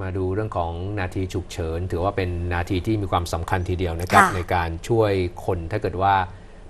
มาดูเรื่องของนาทีฉุกเฉิน ถือว่าเป็นนาทีที่มีความสำคัญทีเดียวนะครับค่ะในการช่วยคนถ้าเกิดว่า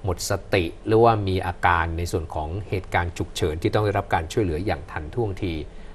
หมดสติหรือว่ามีอาการในส่วนของเหตุการณ์ฉุกเฉิน ที่ต้องได้รับการช่วยเหลืออย่างทันท่วงที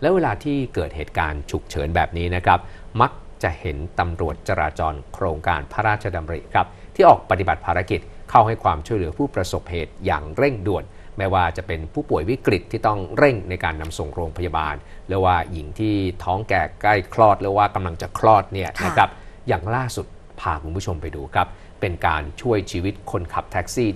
และเวลาที่เกิดเหตุการณ์ฉุกเฉินแบบนี้นะครับ มักจะเห็นตำรวจจราจรโครงการพระราชดำริครับ ที่ออกปฏิบัติภารกิจ เข้าให้ความช่วยเหลือผู้ประสบเหตุอย่างเร่งด่วนไม่ว่าจะเป็นผู้ป่วยวิกฤตที่ต้องเร่งในการนำส่งโรงพยาบาล หรือว่าหญิงที่ท้องแก่ใกล้คลอด หรือว่ากำลังจะคลอดเนี่ยค่ะนะครับอย่างล่าสุดพาคุณผู้ชมไปดูครับ เป็นการช่วยชีวิตคนขับแท็กซี่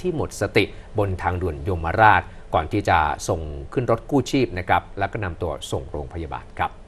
ที่หมดสติบนทางด่วนยมราช ก่อนที่จะส่งขึ้นรถกู้ชีพนะครับแล้วก็นำตัวส่งโรงพยาบาลครับโ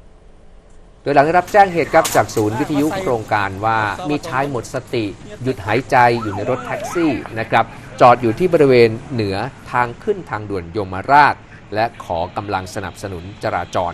ดยหลังได้รับแจ้งเหตุครับจากศูนย์วิทยุโครงการว่ามีชายหมดสติ หยุดหายใจอยู่ในรถแท็กซี่นะครับจอดอยู่ที่บริเวณเหนือทางขึ้นทางด่วนยมราช และขอกำลังสนับสนุนจราจร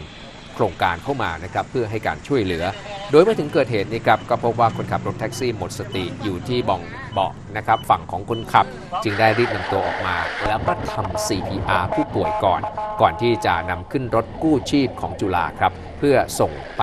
โครงการเข้ามานะครับเพื่อให้การช่วยเหลือ โดยเมื่อถึงเกิดเหตุนี่ครับก็พบว่าคนขับรถแท็กซี่หมดสติอยู่ที่บ่องเบาะนะครับฝั่งของคนขับจึงได้รีบนำตัวออกมา แล้วก็ทำ CPR ผู้ป่วยก่อน ก่อนที่จะนำขึ้นรถกู้ชีพของจุฬาครับ เพื่อส่งไป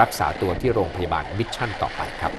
รักษาตัวที่โรงพยาบาลมิชชั่นต่อไปครับ